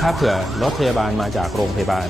ถ้าเผื่อรถพยาบาลมาจากโรงพยาบาล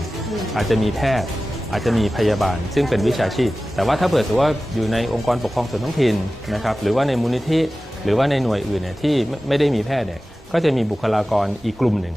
อาจจะมีแพทย์ อาจจะมีพยาบาล ซึ่งเป็นวิชาชีพ แต่ว่าถ้าเผื่อสมมุติว่าอยู่ในองค์กรปกครองส่วนท้องถิ่นนะครับหรือว่าในมูลนิธิหรือว่าในหน่วยอื่นเนี่ยที่ไม่ไม่ได้มีแพทย์เนี่ยก็จะมีบุคลากรอีกกลุ่มหนึ่ง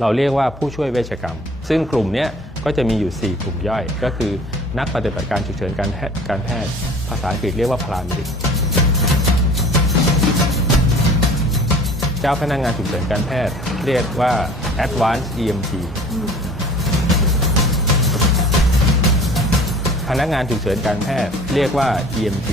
เราเรียกว่าผู้ช่วยเวชกรรม ซึ่งกลุ่มเนี้ยก็จะมีอยู่ 4 กลุ่มย่อย ก็คือนักปฏิบัติการฉุกเฉินการแพทย์การแพทย์ภาษาอังกฤษเรียกว่าพลามิก เจ้าพนักงานฉุกเฉินการแพทย์ เรียกว่า Advanced EMT พนักงานฉุกเฉินการแพทย์เรียกว่า EMT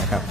นะครับ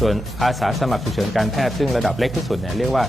ส่วนอาสาสมัครฉุกเฉินการแพทย์ซึ่งระดับเล็กที่สุดเนี่ยเรียกว่า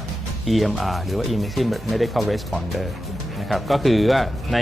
EMR หรือว่า Emergency Medical Responder นะครับก็คือว่าใน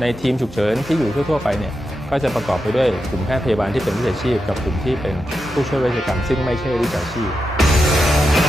ในทีมฉุกเฉินที่อยู่ทั่วๆไปเนี่ย ก็จะประกอบไปด้วยกลุ่มแพทย์พยาบาลที่เป็นวิชาชีพ กับกลุ่มที่เป็นผู้ช่วยวิชกรรม ซึ่งไม่ใช่วิชาชีพ